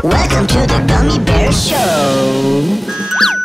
Welcome to the Gummy Bear Show.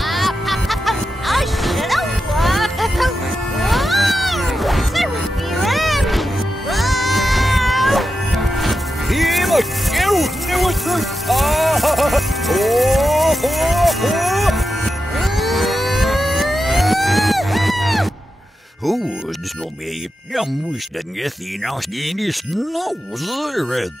Hoes nog mee, dan moest het niet zien als die is nou zeuren.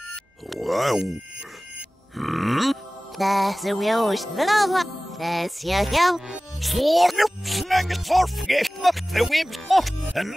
Wauw. That's the wheels, the That's your go. Slagen, snagget for fisk, de wimsma. En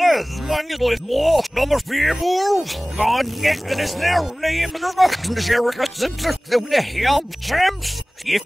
lang is lost nummer vier moers. Gaan jechten is nou nemen er nog. De sjerrikat simser, de helm champs. Skif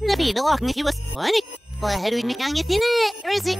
Labida He was onik. Waar heb ik me gang gezien? Or is ik.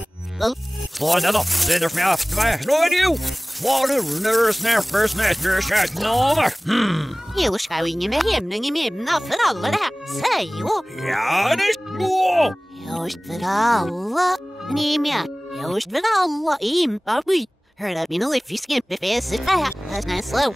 Waar dat op? Zit er vanaf twee nooit Waar is er is naar first master shot No more. Hmm. Je was gauw in je met hem, dan je met hem af en alle daar. Zij joh. Ja, dat is cool. Joost van alle. Nee meer. Joost van alle. Eén paar buit. Hör dat min alle fisken befäst sig. Dat is nästan slow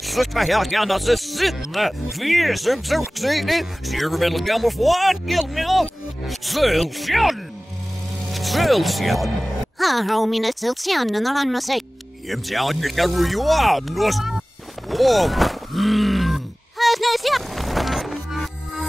such a hell can us sitting there. Fear some succeeding. Sure will come with one kill me off. Silshan. Silshan. Ha, homie, that's still sound, and I'm not say. Him sound you can where you are, nos. Oh, That's nice, yeah.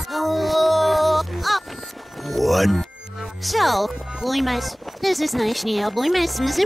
Oh, one. So, boy, mice, this is nice, Neil. Boy, mice, this is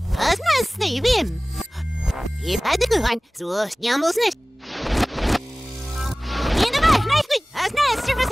blue. Well, I never knew see something. Hmm? Throw wire to the roof of my consciousness. Hold us off me, huh? Us not save him. If I the gun, so yumbles net. In the back, nicely. Us not surface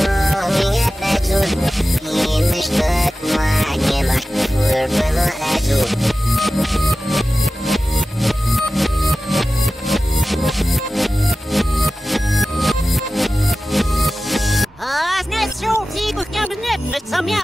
så sig och gamla näbbet som jag...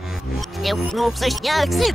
Jag nog så jag ser.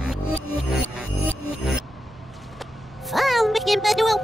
Fan, vilken badul.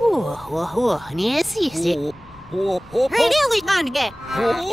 Åh, åh, åh, ni ser sig. Oh, oh, Hej, det är lite ange.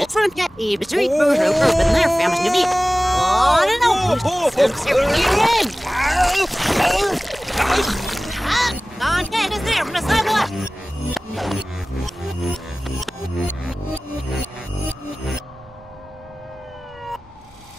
Ett sånt gett i beslut på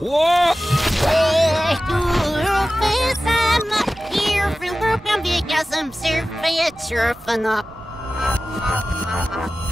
What? Hey, your face, I'm up. Your fruit group maybe get some surf surfing up.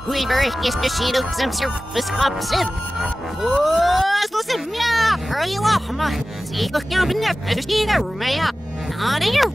Weaver is the sheet of some surface cups in. Oh, listen, yeah, hurry up, man. See, look down there, better see there, Maya. Not here.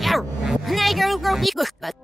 You're going to be good, but.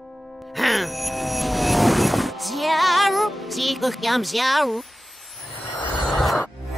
Zero, see, look down, zero.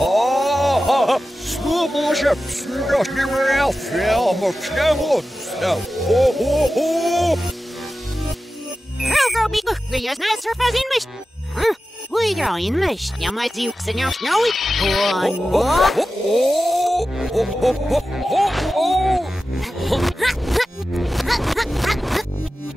Ah, Snowballskepp snurrar nu fram och knämånsna. Ho, ho, ho. Helga, Miku, jag snäser för sin mish. Oj, jag är en mish. Jag might see oxen jag snöig. One more. Oh, oh, oh, oh, oh, oh.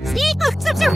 Sneak, some sort of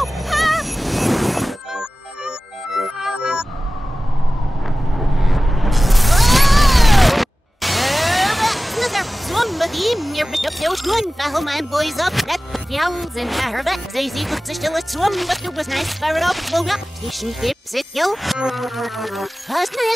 Up there one follow my boys up that fjouls and back they see looks a still a swim but it was nice fire it up blow up station hips it yo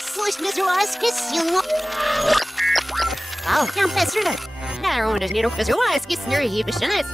slish Mr. Wise kiss you Oh, that. Now, on the little Mr. Wise kiss near he was nice.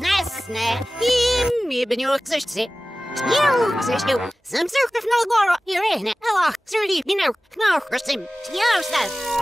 Nice, ne. Him, me ben you exist. Jo, zegt u. Som zoekt of nou goro hierin. Ella, zuli,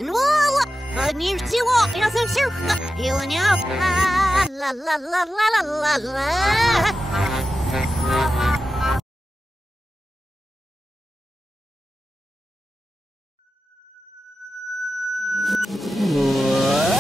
you Одним всего я совсем всех и уняв. Ла-ла-ла-ла-ла-ла-ла.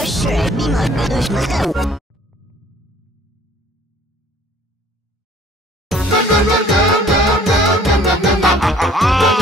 Оше, мимо, дождь. Ah!